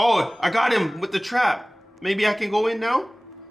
Oh, I got him with the trap. Maybe I can go in now?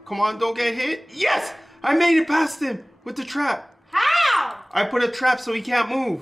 Come on, don't get hit. Yes! I made it past him with the trap. How? I put a trap so he can't move.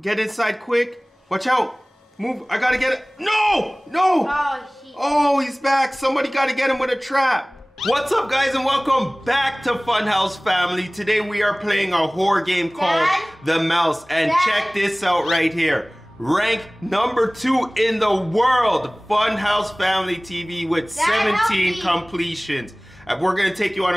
Get inside quick. Watch out. Move. I gotta get it. No! No! Oh, he. Oh, he's back. Somebody gotta get him with a trap. What's up, guys, and welcome back to Funhouse Family. Today we are playing a horror game called Dad? The Mouse. And Dad? check this out right here. Rank number two in the world. Funhouse Family TV with Dad, 17 completions. And we're gonna take you on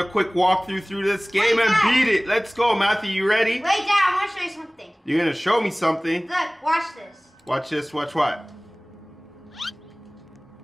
a quick walkthrough through this game Wait, and Dad. beat it. Let's go, Matthew. You ready? Wait, Dad, I want to show you something. You're gonna show me something. Look, watch this. Watch this. Watch what?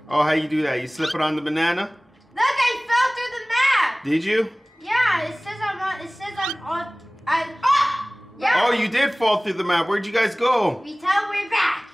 Oh, how you do that? You slip it on the banana? Look, I fell through the map. Did you? Yeah, it says I'm on. It says I'm on. I. Oh! Yeah. Oh, you did fall through the map. Where'd you guys go? We tell we're back.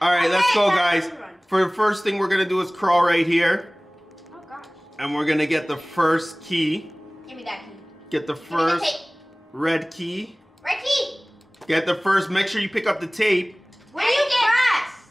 All right, let's go, guys. For the first thing we're gonna do is crawl right here, Oh gosh. and we're gonna get the first key. Give me that key. Get the me the first red key. Red key. Get the first. Make sure you pick up the tape, Where do you press?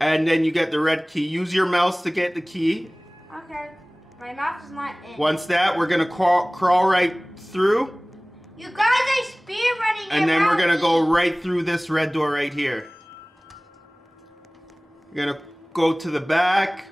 and then you get the red key. Use your mouse to get the key. Okay. My mouth is not in. Once that, we're gonna crawl, crawl right through, You guys are speed running. and then we're gonna go right through this red door right here. We're gonna go to the back,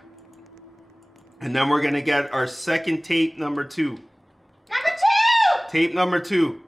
and then we're gonna get our second tape number two. Number two. Tape number two.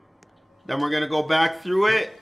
Then we're gonna go back through it.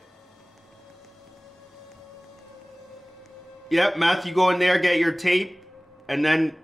Yep, Matthew, go in there, get your tape, and then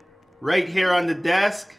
right here on the desk,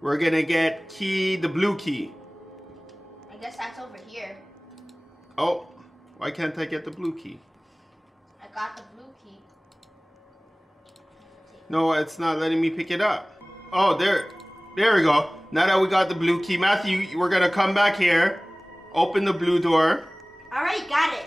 we're gonna get key, the blue key. I guess that's over here. Oh, why can't I get the blue key? I got the blue key. No, it's not letting me pick it up. Oh, there, there we go. Now that we got the blue key, Matthew, we're gonna come back here, open the blue door, All right, got it.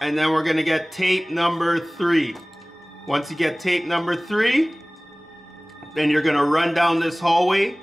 and then we're gonna get tape number three. Once you get tape number three, then you're gonna run down this hallway,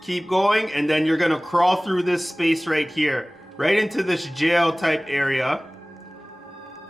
keep going, and then you're gonna crawl through this space right here, right into this jail type area.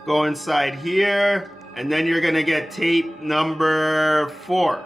Go inside here, and then you're gonna get tape number four.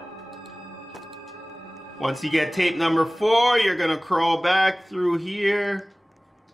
Once you get tape number four, you're gonna crawl back through here,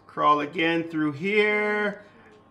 crawl again through here,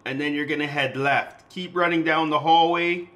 and then you're gonna head left. Keep running down the hallway.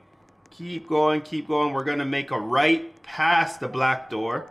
Keep going, keep going. We're gonna make a right past the black door,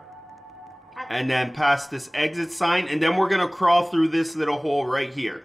and then past this exit sign, and then we're gonna crawl through this little hole right here.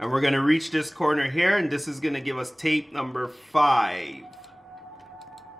And we're gonna reach this corner here, and this is gonna give us tape number five.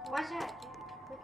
What's that?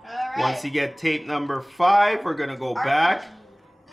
All right. Once you get tape number five, we're gonna go back,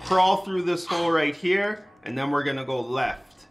crawl through this hole right here, and then we're gonna go left.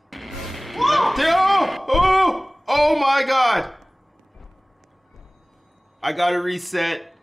Whoa! Oh, oh, oh my God. I gotta reset.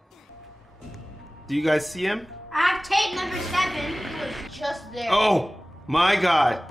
Do you guys see him? I have tape number seven. He was just there. Oh my God.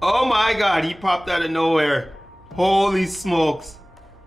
Oh my God, he popped out of nowhere. Holy smokes.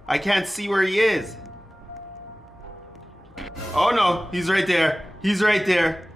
I can't see where he is. Oh no, he's right there. He's right there.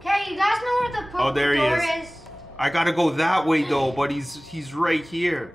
Okay, you guys know where the purple Oh, there he door is. is? I gotta go that way though, but he's he's right here.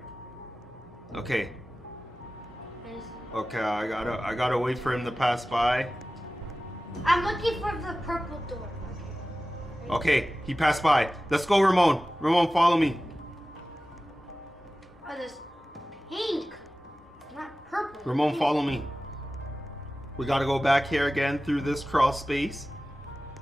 Okay, okay, I gotta I gotta wait for him to pass by. I'm looking for the purple door. Okay, okay, he passed by. Let's go, Ramon. Ramon, follow me. Oh, this pink, not purple. Ramon, Pink. follow me. We gotta go back here again through this crawl space.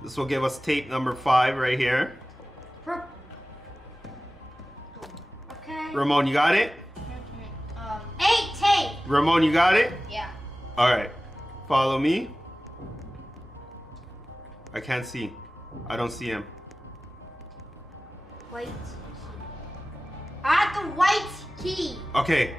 This will give us tape number five right here. Purple. Okay. Ramon, you got it? Um, eight tape. Ramon, you got it? Yeah. All right, follow me. I can't see. I don't see him. White. I have the white key. Okay.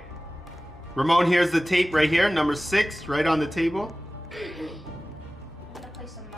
Ramon, here's the tape right here, number six, right on the table.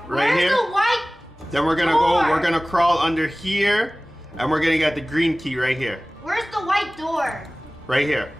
Right Where's here? the white? Then we're gonna go, we're gonna crawl under here, and we're gonna get the green key right here. Where's the white door? Right here.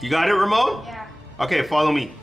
You got it, Ramon? Yeah. Okay, follow me.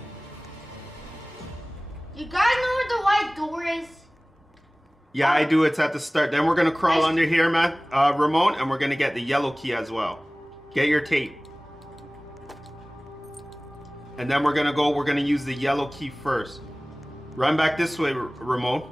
You guys know where the white door is? Yeah, I do. It's at the start. Then we're gonna crawl I- under here, Matt, uh, Ramon, and we're gonna get the yellow key as well. Get your tape. And then we're gonna go, we're gonna use the yellow key first. Run back this way, R- Ramon.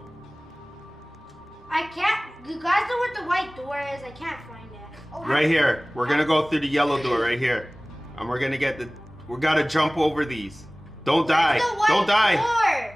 I can't. You guys know what the white door is? I can't find it. Oh, Right here. We're gonna go through the yellow door right here. And we're gonna get the, we gotta jump over these. Don't die. Don't die. Door.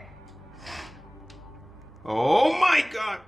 Oh my god.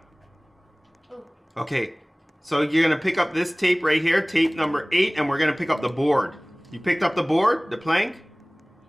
Oh. Okay, so you're gonna pick up this tape right here, tape number eight, and we're gonna pick up the board. You picked up the board, the plank,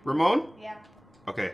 Ramon? Yeah. Okay,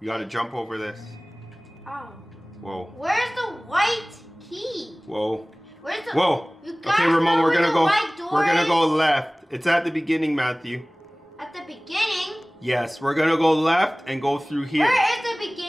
you gotta jump over this. Oh. Whoa, Where's the white key? whoa, Where's the? whoa. You Okay, Ramon, we're gonna go. white We're gonna go left. It's at the beginning, Matthew. At the beginning. Yes, we're gonna go left and go through here. Where is the beginning?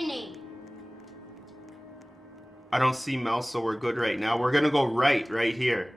I don't see mouse, so we're good right now. We're gonna go right, right here.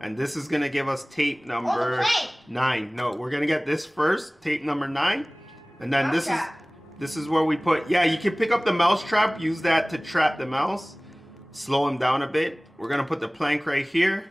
And this is gonna give us tape oh, number plank. nine. No, we're gonna get this first, tape number nine. And then this is this is where we put yeah, you can pick up the mouse trap, use that to trap the mouse, slow him down a bit. We're gonna put the plank right here.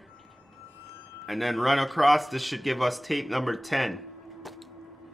And then run across. This should give us tape number 10.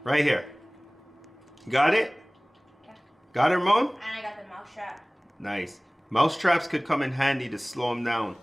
Right here. Got it? Yeah. Got it, Ramon? And I got the mouse trap. Nice. Mouse traps could come in handy to slow them down.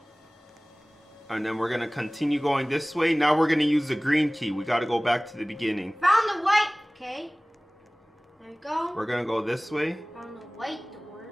And then we're gonna continue going this way. Now we're gonna use the green key. We gotta go back to the beginning. Found the white. Okay. There we go. We're gonna go this way. Found the white door.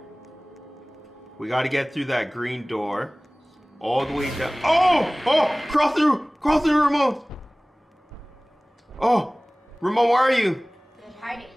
We gotta get through that green door. All the way down. Oh! Oh! Crawl through! Crawl through, Ramon! Oh! Ramon, where are you? Hide it.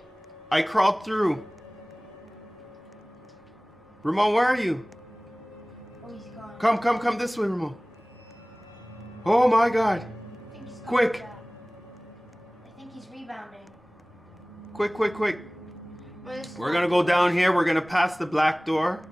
I crawled through. Ramon, where are you? Oh, he's gone. Come, come, come this way, Ramon. Oh my god. I think he's coming Quick. I think he's rebounding. Quick, quick, quick. We're gonna go down here. We're gonna pass the black door.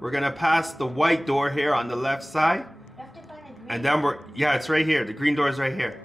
We're gonna pass the white door here on the left side. You have to find a green. And then we're, yeah, it's right here. The green door is right here.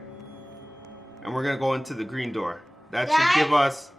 And we're gonna go into the green door. That Dad? should give us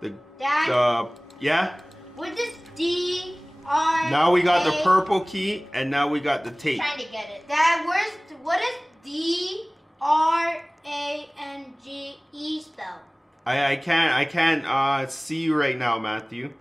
the, Dad, the, yeah. what does D Now we got the purple key and now we got the tape. Trying to get it. Dad, where's what is D R A N G E spell? I, I can't, I can't uh, see you right now, Matthew.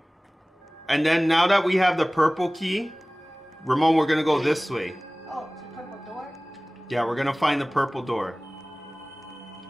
And then now that we have the purple key, Ramon, we're gonna go this way. Oh, it's a purple door. Yeah, we're gonna find the purple door.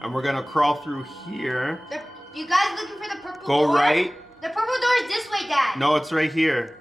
And we're gonna crawl through here. The, you guys looking for the purple door Go door? right. The purple door is this way, Dad. No, it's right here.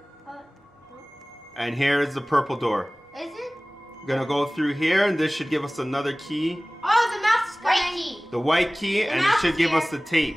And here is the purple door. is it? We're gonna go through here, and this should give us another key. Oh, the mouse is coming. White key. The white key, and it should give here. us the tape.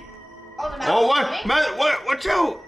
Oh, the oh, mouse Oh, is what? coming. Matt, what? Watch out!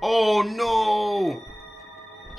Oh, no!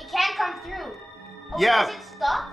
It can't come through. Oh, Yeah. Is it stuck?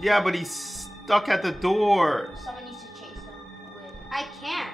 Yeah, but he's stuck at the door. Someone needs to chase him. away. I can't.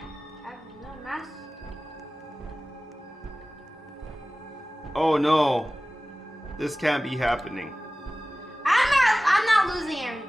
I have no mouse. Oh, no. This can't be happening. I'm not. I'm not losing everything.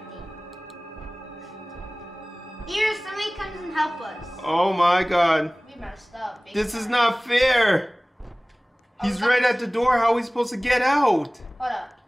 Here, somebody comes and help us. Oh, my God. We messed up. This is not fair. Oh, he's Oh, right at the door. How are we supposed to get out? Hold up.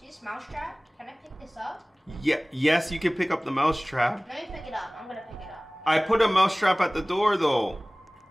See this mouse trap? Can I pick this up? Yeah, yes, you can pick up the mouse trap. Let me pick it up. I'm gonna pick it up. I put a mouse trap at the door, though.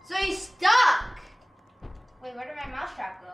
So he's stuck. Wait, where did my mouse trap go?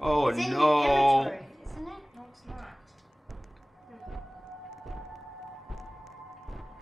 Oh, it's in no. the inventory, isn't it? No, it's not.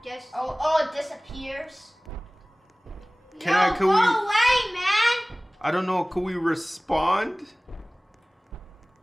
Guess. Oh, oh, it disappears. Can Yo, I- can go we- away, man. I don't know. Could we respawn?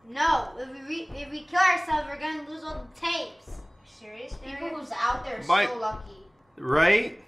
No, if we re- if we kill ourselves, we're gonna lose all the tapes. Serious? People who's out there are My- so lucky. Right?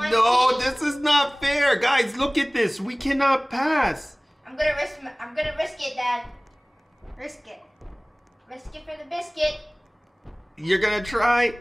Wanna No, this is not fair. Guys, look at this. We cannot pass. I'm gonna risk. my- I'm gonna risk it, Dad. Risk it. Risk it for the biscuit. You're gonna try.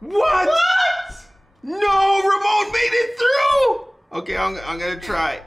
What? What? No, Ramon made it through. Okay, I'm, I'm gonna try.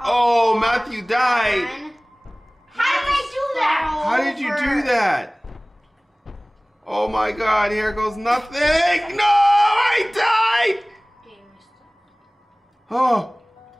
Oh, oh Matthew died. Man. How did I do that? How did you do that? Oh my god, here goes nothing. No, I died. Oh.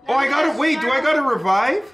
Oh, I gotta wait. Do I gotta revive?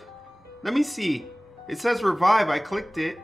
Let me see. It says revive. I clicked it.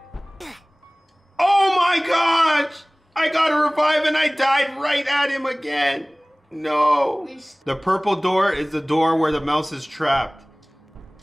Oh my gosh! I gotta revive and I died right at him again. No. The purple door is the door where the mouse is trapped.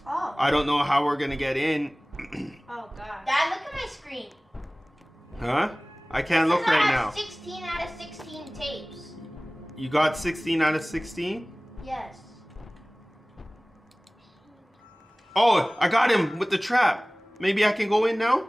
Oh. I don't know how we're gonna get in. oh god. Dad, look at my screen. Huh? I can't look right now. 16 out of 16 tapes. You got 16 out of 16? Yes. Oh, I got him with the trap. Maybe I can go in now?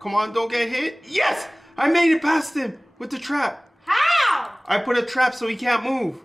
Come on, don't get hit. Yes! I made it past him with the trap. How? I put a trap so he can't move.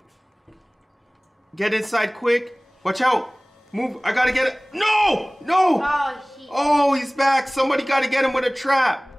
Get inside quick. Watch out. Move. I gotta get it. No! No! Oh, he... oh he's back. Somebody gotta get him with a trap.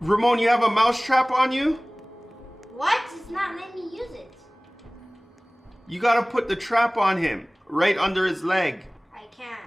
Ramon, you have a mouse trap on you? What? It's not letting me use it. You gotta put the trap on him, right under his leg. I can't.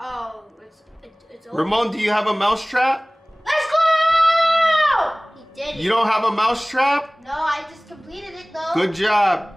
Oh, it's, it, it's over. Ramon, do you have a mouse trap? Let's go! He did it. You don't have a mouse trap? No, I just completed it though. Good job.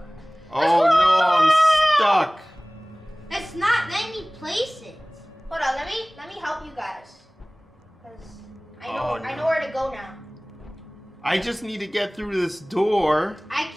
Oh no, I'm stuck. It's not letting me place it. Hold on, let me let me help you guys. Cause I know Oh, no. I know where to go now. I just need to get through this door. I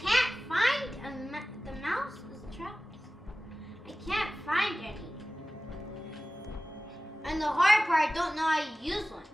And the hard part, I don't know how to use one.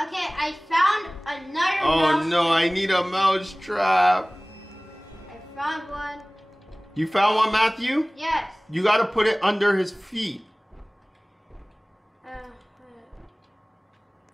Okay, I found another Oh no, I need a mouse trap. I found one. You found one, Matthew? Yes. You gotta put it under his feet. Uh,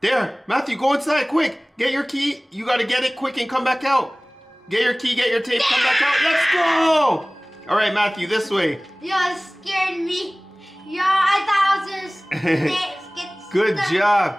There, Matthew, go inside quick. Get your key. You gotta get it quick and come back out. Get your key, get your tape, come back out. Let's go! All right, Matthew, this way. Yo, it scared me. Yo, I thought I was gonna get Good stuck. job.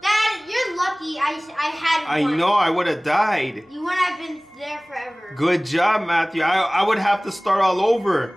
Dad, you're lucky. I, I had I one. know I would have died. You wouldn't have been there forever. Good job, Matthew. I, I would have to start all over.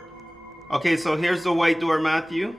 Okay, so here's the white door, Matthew.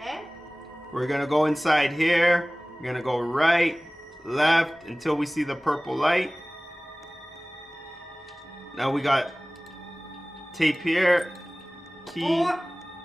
Okay. We're gonna go inside here. We're gonna go right, left until we see the purple light. Now we got tape here, key, Or,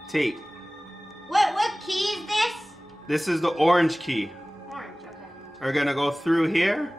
tape. what what key is this? This is the orange key. Orange. Okay. We're gonna go through here,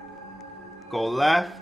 go left,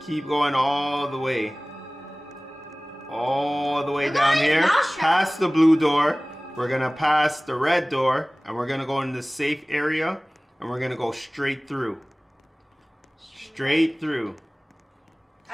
keep going all the way. All the way Look down here, past the blue door. We're gonna pass the red door, and we're gonna go in the safe area, and we're gonna go straight through. Straight through.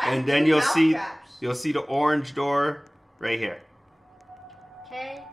I And then you'll see traps. you'll see the orange door right here. Okay.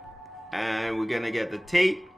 And we're gonna get the tape,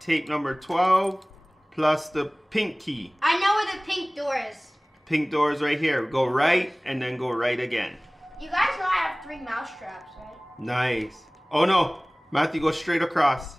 tape number 12, plus the pink key. I know where the pink door is. Pink door is right here. Go right and then go right again. You guys know I have three mouse traps, right? Nice. Oh no, Matthew, go straight across.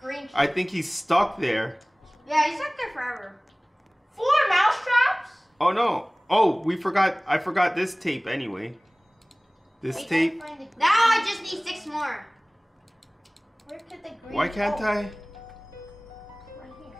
Green. Key. I think he's stuck there. yeah, he's stuck there forever. Four mouse traps? Oh no. Oh, we forgot. I forgot this tape anyway. This Wait, tape. I Now I just need six more. Where could the green? Why can't oh, I? Right here.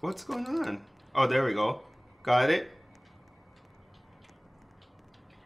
What's going on? Oh, there we go. Got it.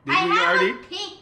Did I we have already? a pink.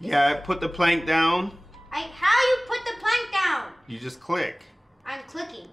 Yeah, I put the plank down. I how you put the plank down? You just click. I'm clicking.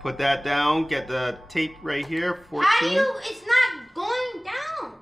Put that down. Get the tape right here. 14. How do you? It's not going down.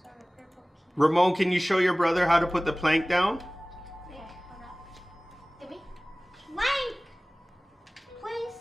Sorry, purple key. Ramon, can you show your brother how to put the plank down? Yeah. Give me. Plank. Please.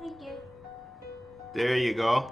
Thank you. There you go.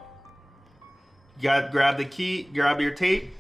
You got grab the key, grab your tape,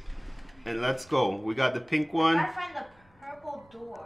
and let's go. We got the pink one, Gotta find the purple door.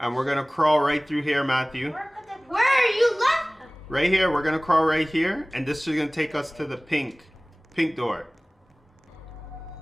and we're gonna crawl right through here, Matthew. Where? Where are you left? Right here, we're gonna crawl right here, and this is gonna take us to the pink, pink door.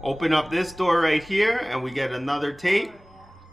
Open up this door right here, and we get another tape,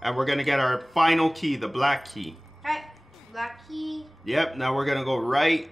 and we're gonna get our final key, the black key. Right. Black key. Yep, now we're gonna go right.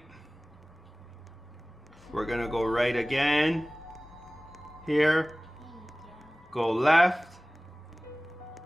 We're gonna go right again. Here. Go left.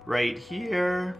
Right here.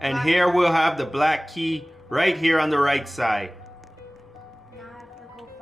And here we'll have the black key right here on the right side.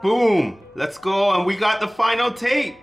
Boom! Let's go, and we got the final tape.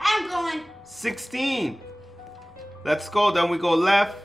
I'm going. 16. Let's go, then we go left.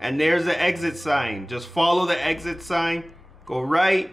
And there's the exit sign. Just follow the exit sign. Go right.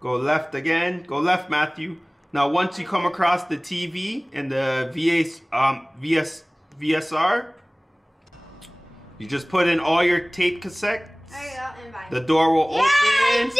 Go left again. Go left, Matthew. Now, once you come across the TV and the VS, um, VS, VSR, you just put in all your tape cassettes. There you go, invite. The door will yeah, open.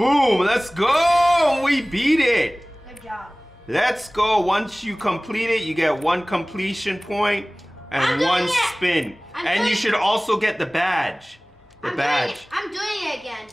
I did it! Boom, let's go! We beat it. Good job. Let's go. Once you complete it, you get one completion point and one spin. I'm and you should also get the badge. The I'm badge. Doing I'm doing it again.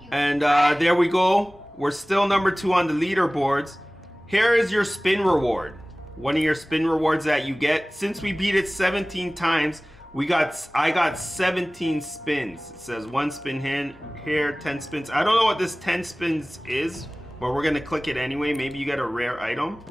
You and uh, there we go. We're still number two on the leaderboards. Here is your spin reward. One of your spin rewards that you get. Since we beat it 17 times, we got I got 17 spins. It says one spin here, here 10 spins. I don't know what this 10 spins is, but we're gonna click it anyway. Maybe you get a rare item.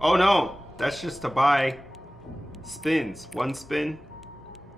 Oh no, that's just to buy spins. One spin.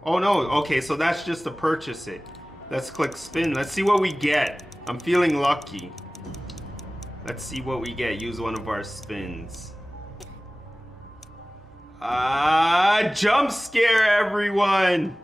Oh no, okay, so that's just to purchase it. Let's click spin. Let's see what we get. I'm feeling lucky. Let's see what we get. Use one of our spins. Ah, jump scare everyone.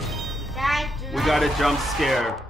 we got a jump scare.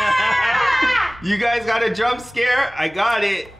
Ah! you guys got a jump scare? I got it.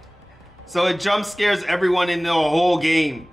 So it jump scares everyone in the whole game.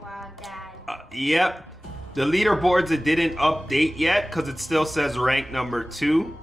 Wow, Dad. Uh, yep. The leaderboards, it didn't update yet because it still says rank number two.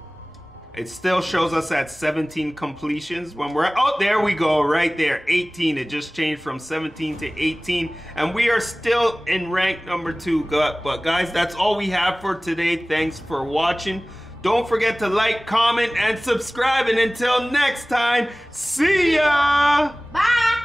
It still shows us at 17 completions when we're, oh, there we go, right there, 18. It just changed from 17 to 18. And we are still in rank number two. But guys, that's all we have for today. Thanks for watching. Don't forget to like, comment, and subscribe. And until next time, see ya! Bye!